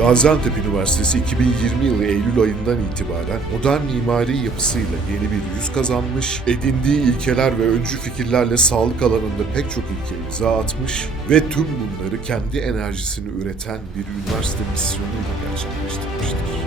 Gaziantep Üniversitesi 2020 yılı Eylül ayından itibaren modern mimari yapısıyla yeni bir yüz kazanmış, edindiği ilkeler ve öncü fikirlerle sağlık alanında pek çok ilke imza atmış ve tüm bunları kendi enerjisini üreten bir üniversite misyonuyla gerçekleştirmiştir.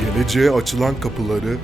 Geleceğe açılan kapıları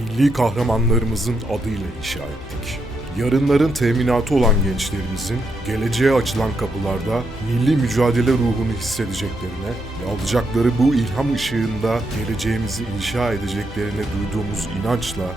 milli kahramanlarımızın adıyla inşa ettik. Yarınların teminatı olan gençlerimizin geleceğe açılan kapılarda milli mücadele ruhunu hissedeceklerine ve alacakları bu ilham ışığında geleceğimizi inşa edeceklerine duyduğumuz inançla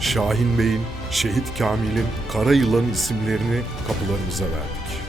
Şahin Bey'in, Şehit Kamil'in, Kara Yılan isimlerini kapılarımıza verdik.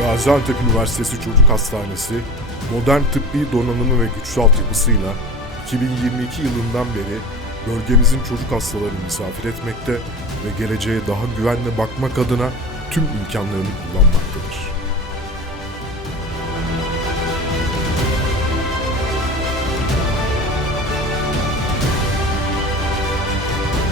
Gaziantep Üniversitesi Çocuk Hastanesi, modern tıbbi donanımı ve güçlü altyapısıyla 2022 yılından beri bölgemizin çocuk hastalarını misafir etmekte ve geleceğe daha güvenle bakmak adına tüm imkanlarını kullanmaktadır.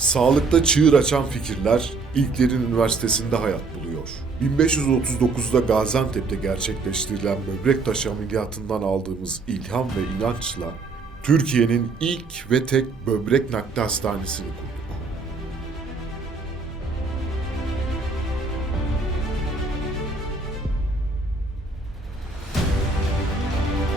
Sağlıkta çığır açan fikirler İlklerin Üniversitesi'nde hayat buluyor. 1539'da Gaziantep'te gerçekleştirilen böbrek taşı ameliyatından aldığımız ilham ve inançla Türkiye'nin ilk ve tek böbrek nakli hastanesini kurduk.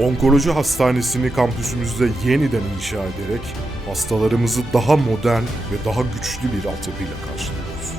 Onkoloji Hastanesi'ni kampüsümüzde yeniden inşa ederek hastalarımızı daha modern ve daha güçlü bir altyapıyla karşılıyoruz.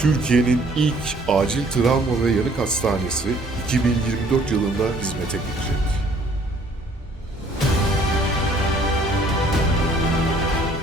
Türkiye'nin ilk acil travma ve yanık hastanesi 2024 yılında hizmete girecek.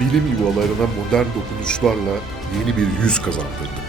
Bilim yuvalarına modern dokunuşlarla yeni bir yüz kazandırdık.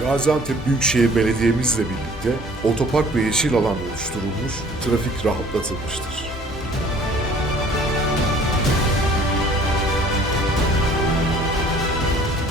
Gaziantep Büyükşehir Belediye'mizle birlikte otopark ve yeşil alan oluşturulmuş, trafik rahatlatılmıştır.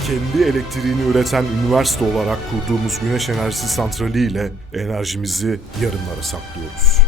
Kendi elektriğini üreten üniversite olarak kurduğumuz güneş enerjisi santrali ile enerjimizi yarınlara saklıyoruz.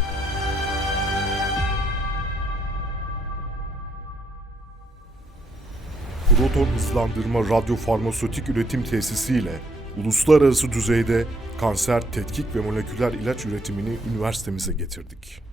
Proton hızlandırma radyofarmasötik üretim tesisi ile uluslararası düzeyde kanser tetkik ve moleküler ilaç üretimini üniversitemize getirdik.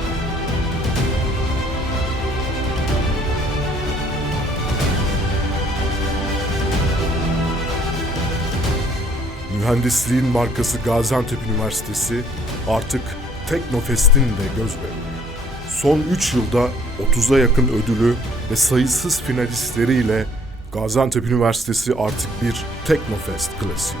Mühendisliğin markası Gaziantep Üniversitesi artık Teknofest'in de göz bebeği. Son 3 yılda 30'a yakın ödülü ve sayısız finalistleriyle Gaziantep Üniversitesi artık bir Teknofest klasiği.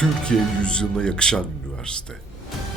Türkiye yüzyılına yakışan üniversite.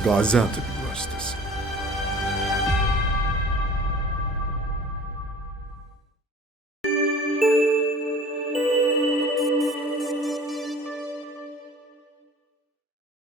Gaziantep Üniversitesi.